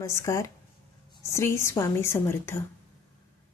नमस्कार. श्री स्वामी समर्थ.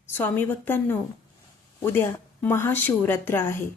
स्वामी भक्तांनो उद्या महाशिवरात्र आहे.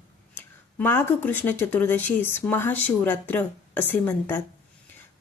माघ कृष्ण चतुर्दशीस महाशिवरात्र असे म्हणतात.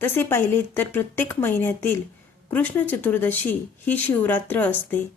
तसे पाहिले तर प्रत्येक महिन्यातील कृष्ण चतुर्दशी ही शिवरात्र असते.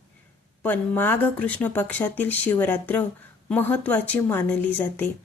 पण माघ कृष्ण पक्षातील शिवरात्र महत्त्वाची मानली जाते.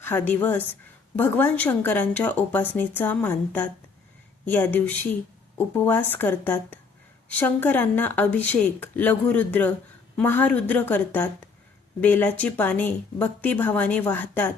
हा दिवस भगवान शंकरांच्या उपासनेचा मानतात. या दिवशी उपवास करतात. शंकरांना अभिषेक लघुरुद्र महारुद्र करतात. बेलाची पाने भक्तिभावाने वाहतात.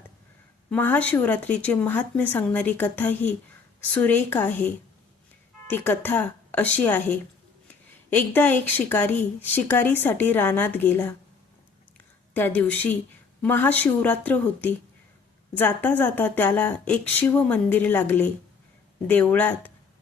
महाशिवरात्रीचे महात्म्य सांगणारी कथा ही सुरेख आहे. ती कथा अशी आहे. एकदा एक शिकारी शिकारीसाठी रानात गेला. त्या दिवशी महाशिवरात्र होती. जाता जाता त्याला एक शिव मंदिर लागले. देवळात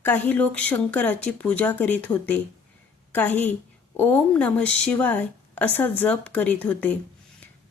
काही लोक शंकराची पूजा करीत होते. काही ओम नम शिवाय असा जप करीत होते.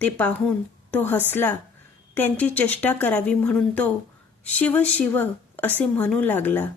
ते पाहून तो हसला. त्यांची चेष्टा करावी म्हणून तो शिव शिव असे म्हणू लागला.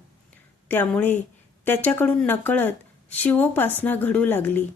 त्यामुळे त्याच्याकडून नकळत शिवोपासना घडू लागली.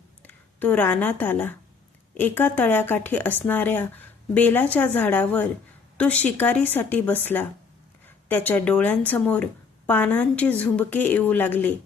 तो रानात आला. एका तळ्याकाठी असणाऱ्या बेलाच्या झाडावर तो शिकारीसाठी बसला. त्याच्या डोळ्यांसमोर पानांचे झुंबके येऊ लागले.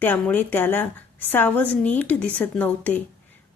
त्यामुळे त्याला सावज नीट दिसत नव्हते.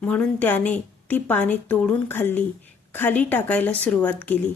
म्हणून त्याने ती पाने तोडून खाल्ली खाली टाकायला सुरुवात केली.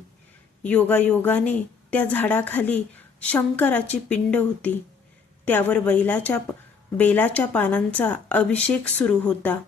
योगायोगाने त्या झाडाखाली शंकराची पिंड होती. त्यावर बैलाच्या बेलाच्या पानांचा अभिषेक सुरू होता.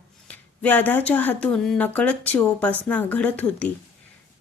व्याधाच्या हातून नकळत शिवोपासना घडत होती.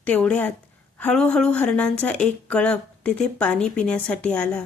तेवढ्यात हळूहळू हरणांचा एक कळप तेथे पाणी पिण्यासाठी आला.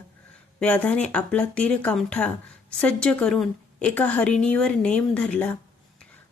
व्याधाने आपला तीर कामठा सज्ज करून एका हरिणीवर नेम धरला.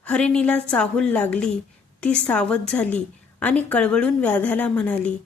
हरिणीला चाहूल लागली ती सावध झाली आणि कळवळून व्याधाला म्हणाली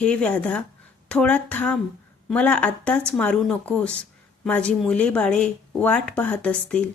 हे व्याधा थोडा थांब मला आत्ताच मारू नकोस. माझी मुले बाळे वाट पाहत असतील.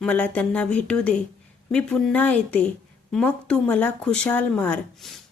मला त्यांना भेटू दे. मी पुन्हा येते. मग तू मला खुशाल मार.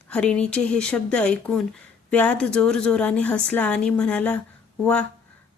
हरिणीचे हे शब्द ऐकून व्याध जोरजोराने हसला आणि म्हणाला वा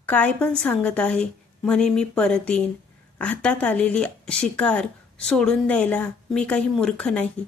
काय पण सांगत आहे म्हणे मी परत येईन. हातात आलेली शिकार सोडून द्यायला मी काही मूर्ख नाही.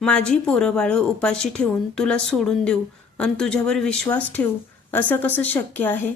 माझी पोरंबाळं उपाशी ठेवून तुला सोडून देऊ आणि तुझ्यावर विश्वास ठेवू असं कसं शक्य आहे?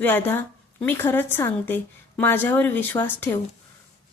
व्याधा मी खरंच सांगते माझ्यावर विश्वास ठेव.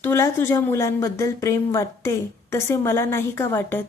तुला तुझ्या मुलांबद्दल प्रेम वाटते तसे मला नाही का वाटत?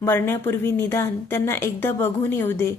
मरण्यापूर्वी निदान त्यांना एकदा बघून येऊ दे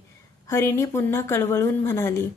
हरिणी पुन्हा कळवळून म्हणाली.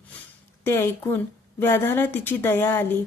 ते ऐकून व्याधाला तिची दया आली.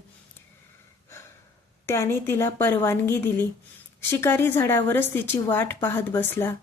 त्याने तिला परवानगी दिली. शिकारी झाडावरच तिची वाट पाहत बसला.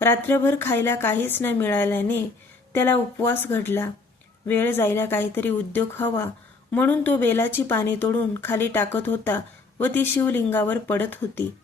रात्रभर खायला काहीच न मिळाल्याने त्याला उपवास घडला. वेळ जायला काहीतरी उद्योग हवा म्हणून तो बेलाची पाने तोडून खाली टाकत होता व ती शिवलिंगावर पडत होती.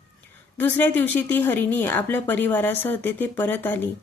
दुसऱ्या दिवशी ती हरिणी आपल्या परिवारासह तेथे परत आली.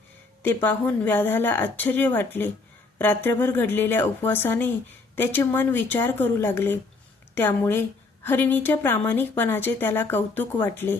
ते पाहून व्याधाला आश्चर्य वाटले. रात्रभर घडलेल्या उपवासाने त्याचे मन विचार करू लागले. त्यामुळे हरिणीच्या प्रामाणिकपणाचे त्याला कौतुक वाटले.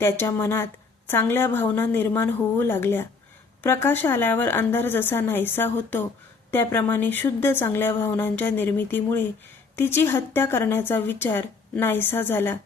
त्याच्या मनात चांगल्या भावना निर्माण होऊ लागल्या. प्रकाश आल्यावर अंधार जसा नाहीसा होतो त्याप्रमाणे शुद्ध चांगल्या भावनांच्या निर्मितीमुळे तिची हत्या करण्याचा विचार नाहीसा झाला.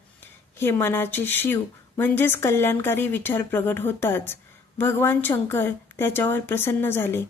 हे मनाचे शिव म्हणजेच कल्याणकारी विचार प्रगट होताच भगवान शंकर त्याच्यावर प्रसन्न झाले.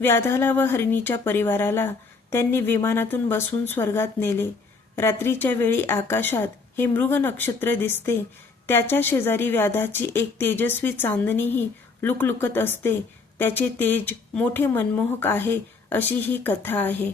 व्याधाला व हरिणीच्या परिवाराला त्यांनी विमानातून बसून स्वर्गात नेले. रात्रीच्या वेळी आकाशात हे मृग नक्षत्र दिसते. त्याच्या शेजारी व्याधाची एक तेजस्वी चांदणीही लुकलुकत असते. त्याचे तेज मोठे मनमोहक आहे अशी ही कथा आहे.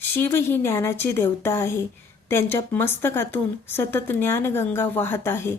शिव ही ज्ञानाची देवता आहे. त्यांच्या मस्तकातून सतत ज्ञानगंगा वाहत आहे.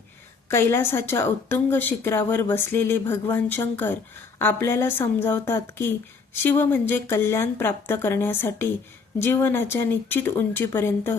कैलासाच्या उत्तुंग शिखरावर बसलेले भगवान शंकर आपल्याला समजावतात की शिव म्हणजे कल्याण प्राप्त करण्यासाठी जीवनाच्या निश्चित उंचीपर्यंत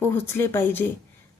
पोहोचले पाहिजे.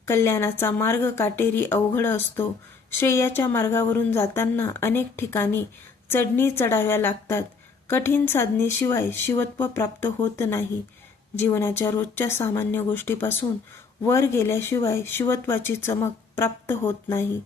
कल्याणाचा मार्ग काटेरी अवघड असतो. श्रेयाच्या मार्गावरून जाताना अनेक ठिकाणी चढणी चढाव्या लागतात. कठीण साधनेशिवाय शिवत्व प्राप्त होत नाही. जीवनाच्या रोजच्या सामान्य गोष्टीपासून वर गेल्याशिवाय शिवत्वाची चमक प्राप्त होत नाही.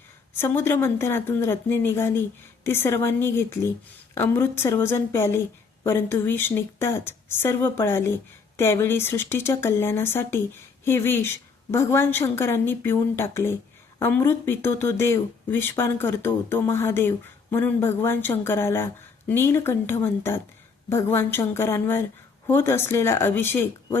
समुद्र मंथनातून रत्ने निघाली ती सर्वांनी घेतली. अमृत सर्वजण प्याले परंतु विष निघताच सर्व पळाले. त्यावेळी सृष्टीच्या कल्याणासाठी हे विष भगवान शंकरांनी पिऊन टाकले. अमृत पितो तो देव विषपान करतो तो महादेव म्हणून भगवान शंकराला नीलकंठ म्हणतात. भगवान शंकरांवर होत असलेला अभिषेक व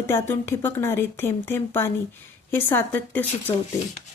त्यातून ठिपकणारे थेंब थेंब पाणी हे सातत्य सुचवते.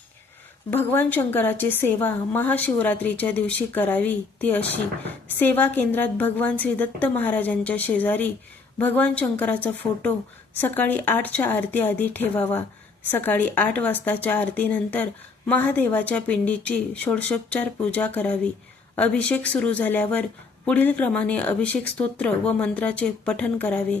भगवान शंकराची सेवा महाशिवरात्रीच्या दिवशी करावी ती अशी. सेवा केंद्रात भगवान श्री दत्त महाराजांच्या शेजारी भगवान शंकराचा फोटो सकाळी आठच्या आरती आधी ठेवावा. सकाळी आठ वाजताच्या आरतीनंतर महादेवाच्या पिंडीची षोडशोपचार पूजा करावी. अभिषेक सुरू झाल्यावर पुढील क्रमाने अभिषेक स्तोत्र व मंत्राचे पठण करावे.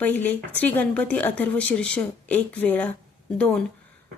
पहिले श्री गणपती अथर्व शीर्ष एक वेळा. दोन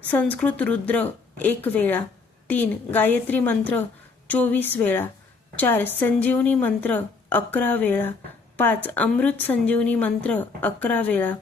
संस्कृत रुद्र एक वेळा तीन गायत्री मंत्र चोवीस वेळा चार संजीवनी मंत्र अकरा वेळा पाच अमृत संजीवनी मंत्र अकरा वेळा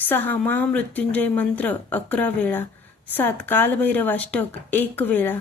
सहा महामृत्युंजय मंत्र अकरा वेळा सात कालभैरवाष्टक एक वेळा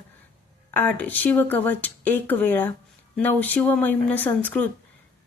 आठ शिवकवच एक वेळा नऊ शिवमहिम्न संस्कृत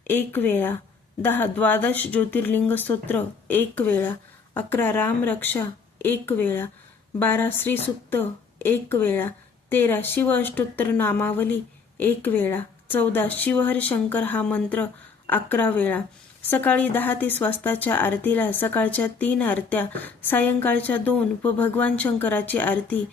एक वेळा दहा द्वादश ज्योतिर्लिंग स्तोत्र एक वेळा अकरा रामरक्षा एक वेळा बारा श्रीसुक्त एक वेळा. तेरा शिव अष्टोत्तर नामावली. एक वेळा. चौदा शिवहर शंकर हा मंत्र. अकरा वेळा. सकाळी दहा तीस वाजताच्या आरतीला सकाळच्या तीन आरत्या सायंकाळच्या दोन व भगवान शंकराची आरती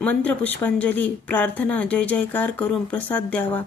मंत्र पुष्पांजली प्रार्थना जय जयकार करून प्रसाद द्यावा.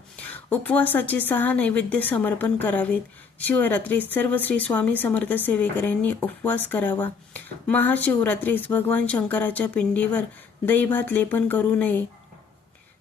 उपवासाची सहा नैवेद्य समर्पण करावेत. शिवरात्रीस सर्व श्री स्वामी समर्थ सेवेकऱ्यांनी उपवास करावा. महाशिवरात्रीस भगवान शंकराच्या पिंडीवर दैभात लेपन करू नये.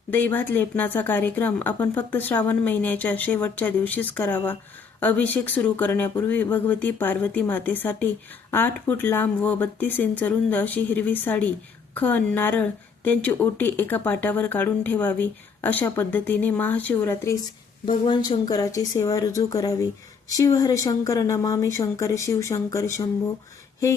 दैभात लेपनाचा कार्यक्रम आपण फक्त श्रावण महिन्याच्या शेवटच्या दिवशीच करावा. अभिषेक सुरू करण्यापूर्वी भगवती पार्वती मातेसाठी आठ फूट लांब व बत्तीस इंच रुंद अशी हिरवी साडी खण नारळ त्यांची ओटी एका पाटावर काढून ठेवावी. अशा पद्धतीने महाशिवरात्रीस भगवान शंकराची सेवा रुजू करावी. शिवहर शंकर नमामी शंकर शिव शंकर शंभो. हे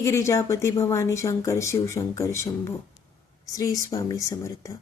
गिरिजापती भवानी शंकर शिव शंकर शंभो. श्री स्वामी समर्थ.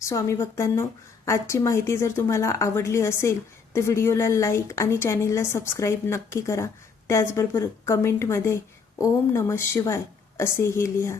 स्वामी भक्तांनो आजची माहिती जर तुम्हाला आवडली असेल तर व्हिडिओला लाईक आणि चॅनेलला सबस्क्राईब नक्की करा. त्याचबरोबर कमेंटमध्ये ओम नमः शिवाय असेही लिहा.